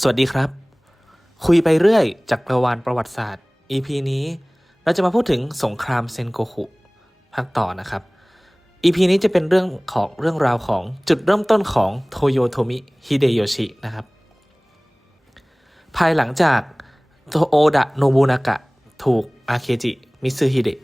สวัสดีครับ คุยไปเรื่อยจากประวานประวัติศาสตร์ EP นี้เราจะมาพูดถึงสงครามเซนโกคุภาคต่อนะครับ EP นี้จะเป็นเรื่องของเรื่องราวของจุดเริ่มต้นของโทโยโทมิฮิเดโยชินะครับ ภายหลังจากโอดะโนบุนากะถูกอาเคจิมิซึฮิเดะ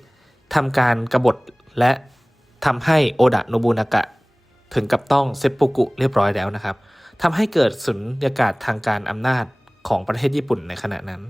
ทำการกบฏและทำให้โอดะโนบุนากะถึงกับต้องเซปปุกุเรียบร้อยแล้วนะครับ ทำให้เกิดสุญญากาศทางการอำนาจของประเทศญี่ปุ่นในขณะนั้น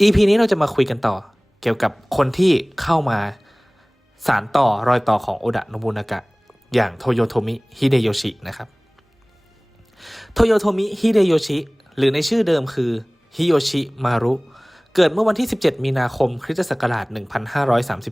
EP นี้เราจะมาคุยกันต่อ เกี่ยวกับคนที่เข้ามาสารต่อรอยต่อของโอดะโนบุนากะ อย่างโทโยโทมิฮิเดโยชินะครับโทโยโทมิฮิเดโยชิหรือในชื่อเดิมคือฮิโยชิมารุเกิดเมื่อวันที่ 17 มีนาคม คริสตศักราช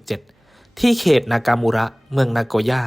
1537 ที่เขตนากามูระ เมืองนาโกย่า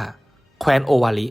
แคว้นโอวาริ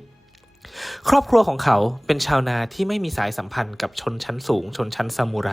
ครอบครัวของเขาเป็นชาวนาที่ไม่มีสายสัมพันธ์กับชนชั้นสูงชนชั้นซามูไร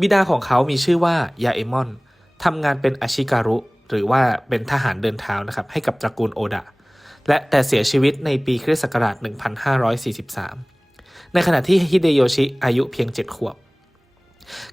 บิดาของเขามีชื่อว่ายาเอมอนทำงานเป็นอาชิการุ หรือว่าเป็นทหารเดินเท้านะครับ ให้กับตระกูลโอดะ และแต่เสียชีวิตในปีคริสต์ศักราช 1543 ในขณะที่ฮิเดโยชิอายุเพียง 7 ขวบ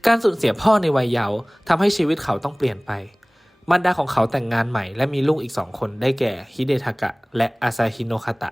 การสูญเสียพ่อในวัยเยาว์ทำให้ชีวิตเขาต้องเปลี่ยนไปมารดาของเขาแต่งงานใหม่และมีลูกอีกสองคนได้แก่ฮิเดทากะและอาซาฮิโนคาตะ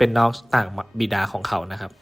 เป็นน้องต่างบิดาของเขานะครับ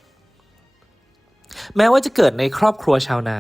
แม้ว่าจะเกิดในครอบครัวชาวนา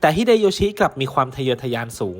แต่ฮิเดโยชิกลับมีความทะเยอทะยานสูง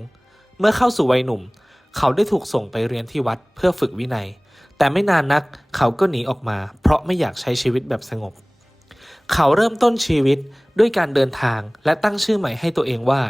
เมื่อเข้าสู่วัยหนุ่ม เขาได้ถูกส่งไปเรียนที่วัดเพื่อฝึกวินัย แต่ไม่นานนักเขาก็หนีออกมา เพราะไม่อยากใช้ชีวิตแบบสงบ เขาเริ่มต้นชีวิตด้วยการเดินทางและตั้งชื่อใหม่ให้ตัวเองว่า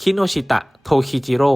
คิโนชิตะโทคิจิโร่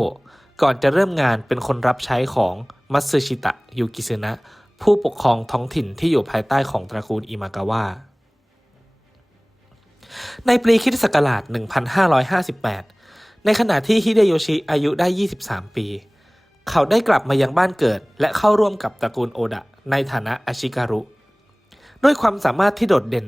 ก่อนจะเริ่มงานเป็นคนรับใช้ของมัตสึชิตะยูกิซึนะ ผู้ปกครองท้องถิ่นที่อยู่ภายใต้ของตระกูลอิมากาวะในปีคริสตศักราช 1558 ในขณะที่ฮิเดโยชิอายุได้ 23 ปี เขาได้กลับมายังบ้านเกิด และเข้าร่วมกับตระกูลโอดะ ในฐานะอาชิการุ ด้วยความสามารถที่โดดเด่น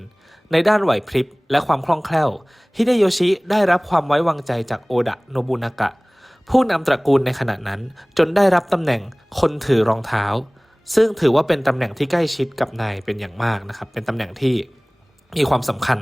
ในด้านไหวพริบและความคล่องแคล่ว ฮิเดโยชิได้รับความไว้วางใจจากโอดะโนบุนากะ ผู้นำตระกูลในขณะนั้นจนได้รับตำแหน่งคนถือรองเท้า ซึ่งถือว่าเป็นตำแหน่งที่ใกล้ชิดกับนายเป็นอย่างมากนะครับ เป็นตำแหน่งที่มีความสำคัญ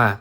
มาก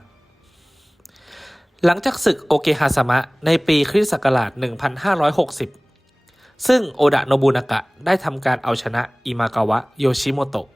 ๆ หลังจากศึกโอเกฮาซามะในปีคริสต์ศักราช 1560 ซึ่งโอดะโนบุนากะได้ทำการเอาชนะอิมากาวะโยชิโมโตะ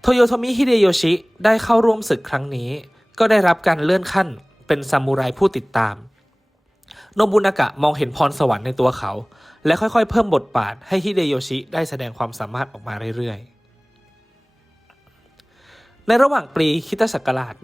โทโยโทมิฮิเดโยชิได้เข้าร่วมศึกครั้งนี้ ก็ได้รับการเลื่อนขั้นเป็นซามูไรผู้ติดตาม โนบุนากะมองเห็นพรสวรรค์ในตัวเขา และค่อยๆ เพิ่มบทบาทให้ฮิเดโยชิได้แสดงความสามารถออกมาเรื่อยๆ ในระหว่างปีคริสตศักราช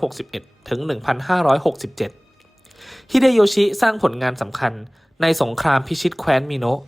1561 ถึง 1567 ฮิเดโยชิสร้างผลงานสำคัญในสงครามพิชิตแคว้นมิโนะ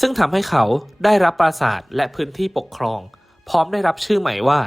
ซึ่งทำให้เขาได้รับปราสาทและพื้นที่ปกครอง พร้อมได้รับชื่อใหม่ว่า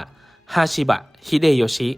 ฮาชิบะฮิเดโยชิ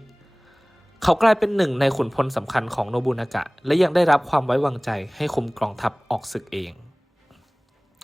เขากลายเป็นหนึ่งในขุนพลสำคัญของโนบุนากะ และยังได้รับความไว้วางใจให้คุมกองทัพออกศึกเอง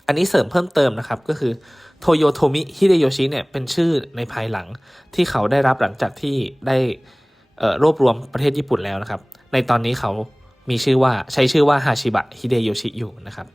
อันนี้เสริมเพิ่มเติมนะครับก็คือโทโยโทมิฮิเดโยชิเนี่ยเป็นชื่อในภายหลังที่เขาได้รับหลังจากที่ได้รวบรวมประเทศญี่ปุ่นแล้วนะครับ ในตอนนี้เขามีชื่อว่าใช้ชื่อว่าฮาชิบะฮิเดโยชิอยู่นะครับ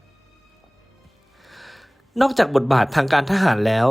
นอกจากบทบาททางการทหารแล้ว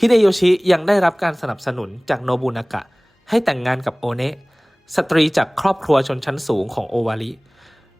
ฮิเดโยชิยังได้รับการสนับสนุนจากโนบุนากะให้แต่งงานกับโอเนะ สตรีจากครอบครัวชนชั้นสูงของโอวาริ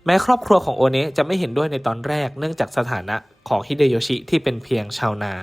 แม้ครอบครัวของโอเนะจะไม่เห็นด้วยในตอนแรกเนื่องจากสถานะของฮิเดโยชิที่เป็นเพียงชาวนา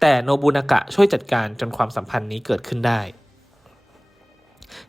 แต่โนบุนากะช่วยจัดการจนความสัมพันธ์นี้เกิดขึ้นได้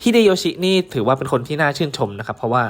ฮิเดโยชินี่ถือว่าเป็นคนที่น่าชื่นชมนะครับ เพราะว่า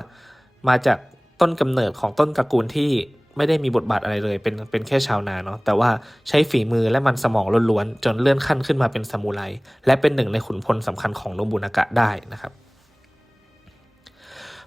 มาจากต้นกำเนิดของต้นตระกูลที่ไม่ได้มีบทบาทอะไรเลย เป็นเป็นแค่ชาวนาเนาะแต่ว่าใช้ฝีมือและมันสมองล้วนๆจนเลื่อนขั้นขึ้นมาเป็นซามูไรและเป็นหนึ่งในขุนพลสำคัญของโนบุนากะได้นะครับ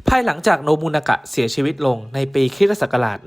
ภายหลังจากโนบุนากะเสียชีวิตลงในปีคริสตศักราช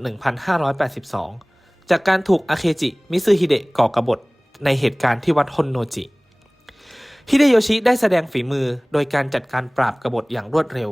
1582 จากการถูกอาเคจิ มิซึฮิเดะก่อกบฏในเหตุการณ์ที่วัดฮอนโนจิ ฮิเดโยชิได้แสดงฝีมือโดยการจัดการปราบกบฏอย่างรวดเร็ว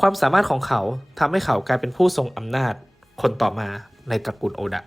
ความสามารถของเขาทำให้เขากลายเป็นผู้ทรงอำนาจคนต่อมาในตระกูลโอดะ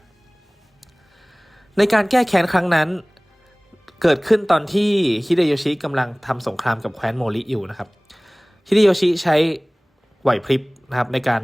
ในการแก้แค้นครั้งนั้น เกิดขึ้นตอนที่ฮิเดโยชิกำลังทำสงครามกับแคว้นโมริอยู่นะครับ ฮิเดโยชิใช้ ไหวพริบนะครับในการ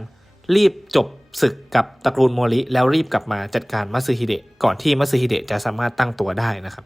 รีบจบศึกกับตระกูลโมริ แล้วรีบกลับมาจัดการมัตสึฮิเดะก่อนที่มัตสึฮิเดะจะสามารถตั้งตัวได้นะครับ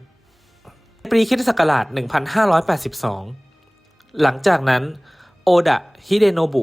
ในปีคริสตศักราช 1582 หลังจากนั้นโอดะฮิเดโนบุ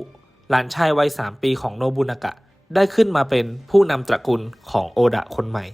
หลานชายวัย 3 ปีของโนบุนากะ ได้ขึ้นมาเป็นผู้นำตระกูลของโอดะคนใหม่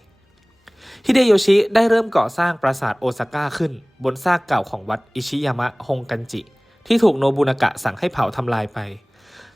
ฮิเดโยชิได้เริ่มก่อสร้างปราสาทโอซาก้าขึ้น บนซากเก่าของวัดอิชิยามะฮงกันจิ ที่ถูกโนบุนากะสั่งให้เผาทำลายไป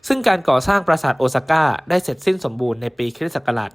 ซึ่งการก่อสร้างปราสาทโอซาก้าได้เสร็จสิ้นสมบูรณ์ในปีคริสต์ศักราช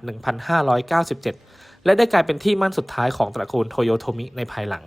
1597 และได้กลายเป็นที่มั่นสุดท้ายของตระกูลโทโยโทมิในภายหลัง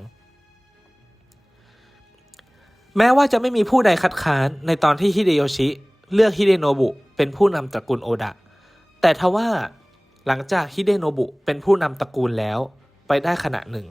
แม้ว่าจะไม่มีผู้ใดคัดค้านในตอนที่ฮิเดโยชิเลือกฮิเดโนบุเป็นผู้นำตระกูลโอดะ แต่ทว่าหลังจากฮิเดโนบุเป็นผู้นำตระกูลแล้วไปได้ขณะหนึ่ง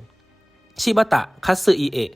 ชิบะตะคัตสึอิเอะ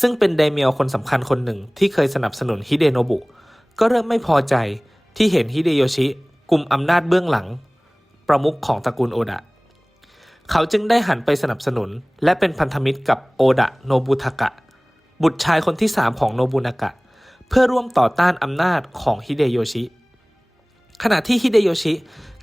ซึ่งเป็นไดเมียวคนสำคัญคนหนึ่งที่เคยสนับสนุนฮิเดโนบุ ก็เริ่มไม่พอใจที่เห็นฮิเดโยชิกลุ่มอำนาจเบื้องหลัง ประมุขของตระกูลโอดะ เขาจึงได้หันไปสนับสนุน และเป็นพันธมิตรกับโอดะโนบุทากะ บุตรชายคนที่3ของโนบุนากะ เพื่อร่วมต่อต้านอำนาจของฮิเดโยชิ ขณะที่ฮิเดโยชิ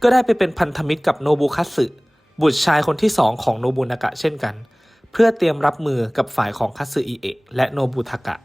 ก็ได้ไปเป็นพันธมิตรกับโนบุคัตสึบุตรชายคนที่สองของโนบุนากะเช่นกัน เพื่อเตรียมรับมือกับฝ่ายของคัตสึอิเอะและโนบุทากะ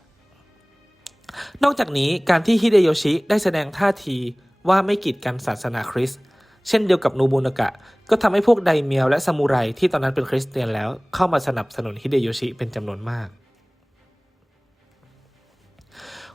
นอกจากนี้การที่ฮิเดโยชิได้แสดงท่าทีว่าไม่กีดกันศาสนาคริสต์เช่นเดียวกับโนบุนากะ ก็ทำให้พวกไดเมียวและซามูไรที่ตอนนั้นเป็นคริสเตียนแล้วเข้ามาสนับสนุนฮิเดโยชิเป็นจำนวนมาก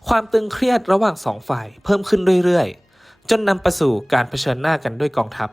ความตึงเครียดระหว่างสองฝ่ายเพิ่มขึ้นเรื่อยๆ จนนำไปสู่การเผชิญหน้ากันด้วยกองทัพ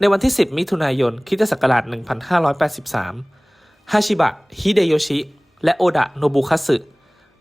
ในวันที่ 10 มิถุนายนคิตศักราช 1583 ฮาชิบะ ฮิเดโยชิ และโอดะ โนบุคัสึ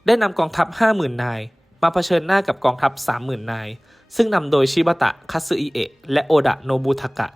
ได้นำกองทัพ 50,000 นาย มาเผชิญหน้ากับกองทัพ 30,000 นาย ซึ่งนำโดยชิบะตะคัตสึอิเอะและโอดะโนบุทากะ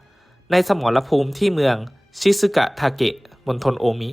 ในสมรภูมิที่เมืองชิซึกะทาเกะมณฑลโอมิ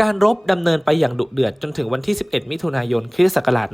การรบดำเนินไปอย่างดุเดือดจนถึงวันที่ 11 มิถุนายนคริสตศักราช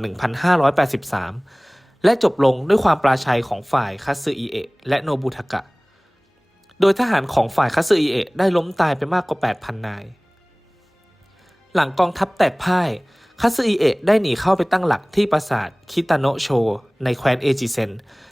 1583 และจบลงด้วยความปราชัยของฝ่ายคัตสึอิเอะและโนบุทากะ โดยทหารของฝ่ายคัตสึอิเอะได้ล้มตายไปมากกว่า 8,000 นาย หลังกองทัพแตกพ่ายคัตสึอิเอะได้หนีเข้าไปตั้งหลักที่ปราสาทคิตาโนะโช ในแคว้นเอจิเซน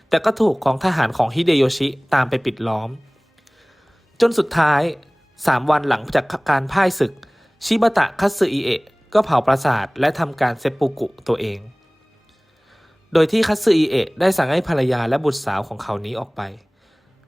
แต่ก็ถูกกองทหารของฮิเดโยชิตามไปปิดล้อม จนสุดท้าย 3 วันหลังจากการพ่ายศึก ชิบะตะคัตสึอิเอะก็เผาปราสาทและทำการเซปปุกุตัวเอง โดยที่คัตสึอิเอะได้สั่งให้ภรรยาและบุตรสาวของเขานี้ออกไป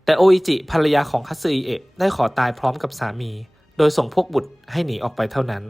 แต่โออิจิภรรยาของคัตสึอิเอะได้ขอตายพร้อมกับสามี โดยส่งพวกบุตรให้หนีออกไปเท่านั้น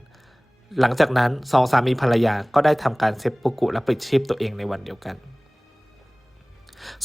หลังจากนั้นสองสามีภรรยาก็ได้ทำการเซปปุกุและปิดชีพตัวเองในวันเดียวกัน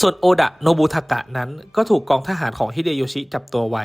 ส่วนโอดะโนบุทากะนั้นก็ถูกกองทหารของฮิเดโยชิจับตัวไว้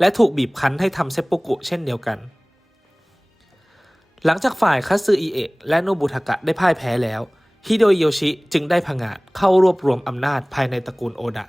และถูกบีบคั้นให้ทำเซปปุกุเช่นเดียวกัน หลังจากฝ่ายคัตสึอิเอะและโนบุทากะได้พ่ายแพ้แล้วฮิโดโยชิจึงได้ผงาดเข้ารวบรวมอำนาจภายในตระกูลโอดะ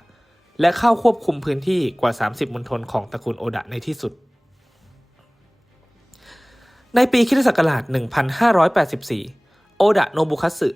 และเข้าควบคุมพื้นที่กว่า 30มณฑลของตระกูลโอดะในที่สุด ในปีคริสตศักราช1584 โอดะโนบุคัตสึ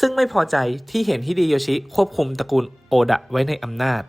ซึ่งไม่พอใจที่เห็นฮิเดโยชิควบคุมตระกูลโอดะไว้ในอำนาจ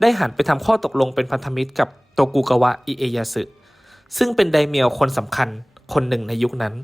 ได้หันไปทำข้อตกลงเป็นพันธมิตรกับโตกุกาวะอิเอยาสึซึ่งเป็นไดเมียวคนสำคัญคนหนึ่งในยุคนั้น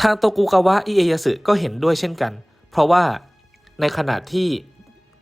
ทางโตกุกาวะอิเอยาสึก็เห็นด้วยเช่นกัน เพราะว่าในขณะที่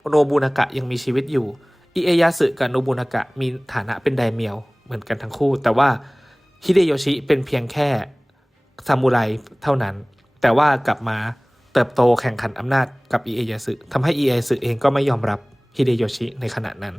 โนบุนากะยังมีชีวิตอยู่อิเอยาสึกับโนบุนากะมีฐานะเป็นไดเมียวเหมือนกันทั้งคู่ แต่ว่า ฮิเดโยชิเป็นเพียงแค่ซามูไรเท่านั้น แต่ว่ากลับมาเติบโตแข่งขันอำนาจกับอิเอยาสึทำให้อิเอยาสึเองก็ไม่ยอมรับฮิเดโยชิในขณะนั้น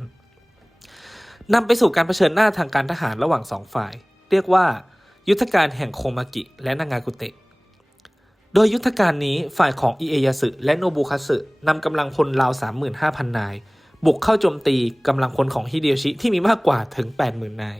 นำไปสู่การเผชิญหน้าทางการทหารระหว่างสองฝ่าย เรียกว่า ยุทธการแห่งโคมากิ และนางากุเตะ โดยยุทธการนี้ฝ่ายของอิเอยาสึและโนบุคัสึนำกำลังพลราว 35,000 นาย บุกเข้าโจมตีกำลังพลของฮิเดโยชิที่มีมากกว่าถึง 80,000 นาย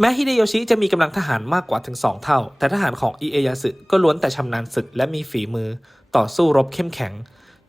แม้ฮิเดโยชิจะมีกำลังทหารมากกว่าถึง 2 เท่า แต่ทหารของอิเอยาสึก็ล้วนแต่ชำนาญศึกและมีฝีมือต่อสู้รบเข้มแข็ง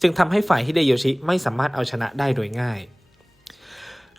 จึงทำให้ฝ่ายฮิเดโยชิไม่สามารถเอาชนะได้โดยง่าย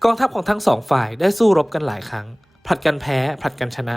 กองทัพของทั้งสองฝ่ายได้สู้รบกันหลายครั้ง ผลัดกันแพ้ผลัดกันชนะ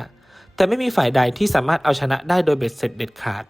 แต่ไม่มีฝ่ายใดที่สามารถเอาชนะได้โดยเบ็ดเสร็จเด็ดขาด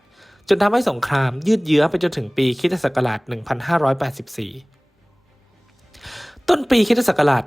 จนทำให้สงครามยืดเยื้อไปจนถึงปีคริสตศักราช 1584 ต้นปีคริสตศักราช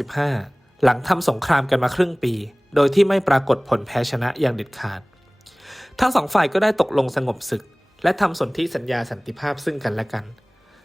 1585 หลังทำสงครามกันมาครึ่งปี โดยที่ไม่ปรากฏผลแพ้ชนะอย่างเด็ดขาด ทั้งสองฝ่ายก็ได้ตกลงสงบศึก และทำสนธิสัญญาสันติภาพซึ่งกันและกัน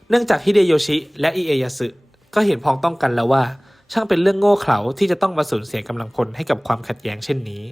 เนื่องจากฮิเดโยชิ และอิเอยาสึก็เห็นพ้องต้องกันแล้วว่า ช่างเป็นเรื่องโง่เขลาที่จะต้องมาสูญเสียกำลังพลให้กับความขัดแย้งเช่นนี้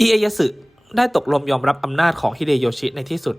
อิเอยาสึได้ตกลงยอมรับอำนาจของฮิเดโยชิในที่สุด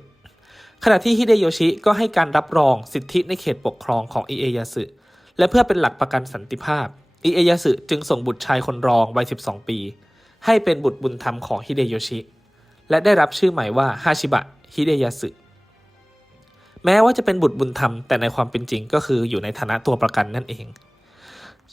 ขณะที่ฮิเดโยชิก็ให้การรับรองสิทธิในเขตปกครองของอิเอยาสึและเพื่อเป็นหลักประกันสันติภาพ อิเอยาสึจึงส่งบุตรชายคนรองวัย 12 ปี ให้เป็นบุตรบุญธรรมของฮิเดโยชิ และได้รับชื่อใหม่ว่าฮาชิบะฮิเดยาสึแม้ว่าจะเป็นบุตรบุญธรรมแต่ในความเป็นจริงก็คืออยู่ในฐานะตัวประกันนั่นเอง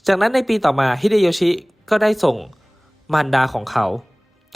จากนั้นในปีต่อมาฮิเดโยชิก็ได้ส่งมารดาของเขา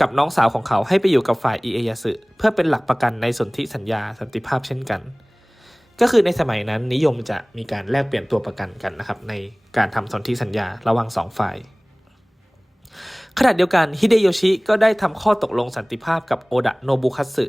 กับน้องสาวของเขาให้ไปอยู่กับฝ่ายอิเอยาสึเพื่อเป็นหลักประกันในสนธิสัญญาสันติภาพเช่นกัน ก็คือในสมัยนั้นนิยมจะมีการแลกเปลี่ยนตัวประกันกันนะครับ ในการทำสนธิสัญญาระหว่างสองฝ่ายขณะเดียวกันฮิเดโยชิก็ได้ทำข้อตกลงสันติภาพกับโอดะโนบุคัตสึ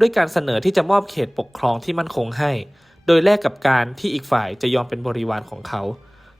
ด้วยการเสนอที่จะมอบเขตปกครองที่มั่นคงให้ โดยแลกกับการที่อีกฝ่ายจะยอมเป็นบริวารของเขา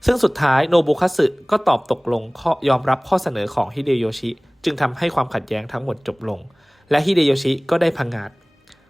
ซึ่งสุดท้ายโนบุคัตสึก็ตอบตกลงข้อยอมรับข้อเสนอของฮิเดโยชิ จึงทำให้ความขัดแย้งทั้งหมดจบลง และฮิเดโยชิก็ได้พังงาด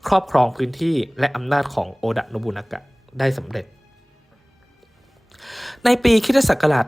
ครอบครองพื้นที่และอำนาจของโอดะโนบุนากะได้สำเร็จ ในปีคริสตศักราช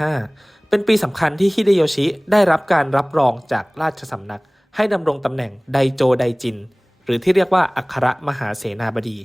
1585 เป็นปีสำคัญที่ฮิเดโยชิได้รับการรับรองจากราชสำนัก ให้ดำรงตำแหน่งไดโจไดจิน หรือที่เรียกว่าอัครมหาเสนาบดี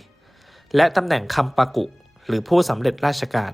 และตำแหน่งคัมปากุ หรือผู้สำเร็จราชการ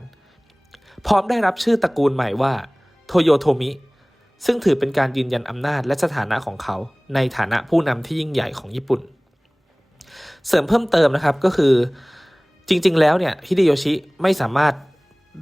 พร้อมได้รับชื่อตระกูลใหม่ว่าโทโยโทมิซึ่งถือเป็นการยืนยันอำนาจและสถานะของเขาในฐานะผู้นำที่ยิ่งใหญ่ของญี่ปุ่น เสริมเพิ่มเติมนะครับก็คือจริง ๆ แล้วเนี่ยฮิเดโยชิไม่สามารถ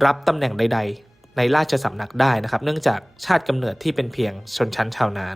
รับตำแหน่งใด ๆ ในราชสำนักได้นะครับ เนื่องจากชาติกำเนิดที่เป็นเพียงชนชั้นชาวนาน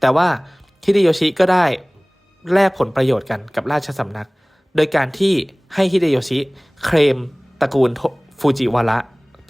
แต่ว่าฮิเดโยชิก็ได้แลกผลประโยชน์กันกับราชสำนัก โดยการที่ให้ฮิเดโยชิเคลมตระกูลฟูจิวาระ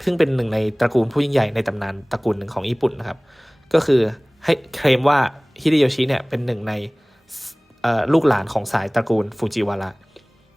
ซึ่งเป็นหนึ่งในตระกูลผู้ยิ่งใหญ่ในตำนานตระกูลหนึ่งของญี่ปุ่นนะครับ ก็คือให้เคลมว่าฮิเดโยชิเนี่ยเป็นหนึ่งใน ลูกหลานของสายตระกูลฟูจิวาระ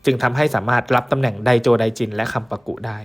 จึงทำให้สามารถรับตำแหน่งไดโจไดจินและคัมปากุได้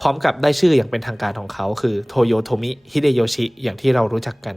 พร้อมกับได้ชื่ออย่างเป็นทางการของเขาคือโทโยโทมิฮิเดโยชิอย่างที่เรารู้จักกัน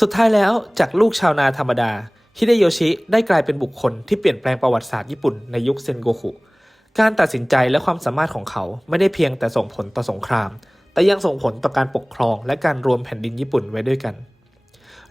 สุดท้ายแล้วจากลูกชาวนาธรรมดาฮิเดโยชิได้กลายเป็นบุคคลที่เปลี่ยนแปลงประวัติศาสตร์ญี่ปุ่นในยุคเซนโกคุการตัดสินใจและความสามารถของเขาไม่ได้เพียงแต่ส่งผลต่อสงคราม แต่ยังส่งผลต่อการปกครองและการรวมแผ่นดินญี่ปุ่นไว้ด้วยกัน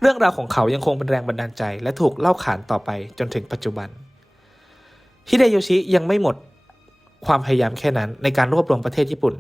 เรื่องราวของเขายังคงเป็นแรงบันดาลใจ และถูกเล่าขานต่อไปจนถึงปัจจุบัน ฮิเดโยชิยังไม่หมดความพยายามแค่นั้นในการรวบรวมประเทศญี่ปุ่น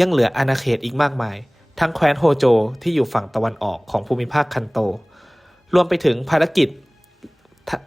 ยังเหลืออาณาเขตอีกมากมาย ทั้งแคว้นโฮโจที่อยู่ฝั่งตะวันออกของภูมิภาคคันโต รวมไปถึงภารกิจ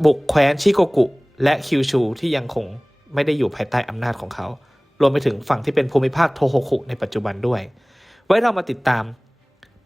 บุกแคว้นชิโกกุและคิวชูที่ยังคงไม่ได้อยู่ภายใต้อำนาจของเขา รวมไปถึงฝั่งที่เป็นภูมิภาคโทโฮคุในปัจจุบันด้วย ไว้เรามาติดตาม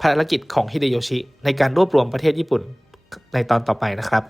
ภารกิจของฮิเดโยชิ ในการรวบรวมประเทศญี่ปุ่นในตอนต่อไปนะครับ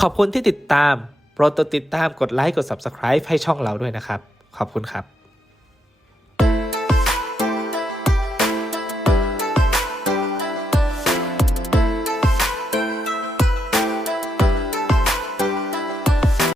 ขอบคุณที่ติดตาม โปรดติดตามกดไลค์กด Subscribe ให้ช่องเราด้วยนะครับ ขอบคุณครับ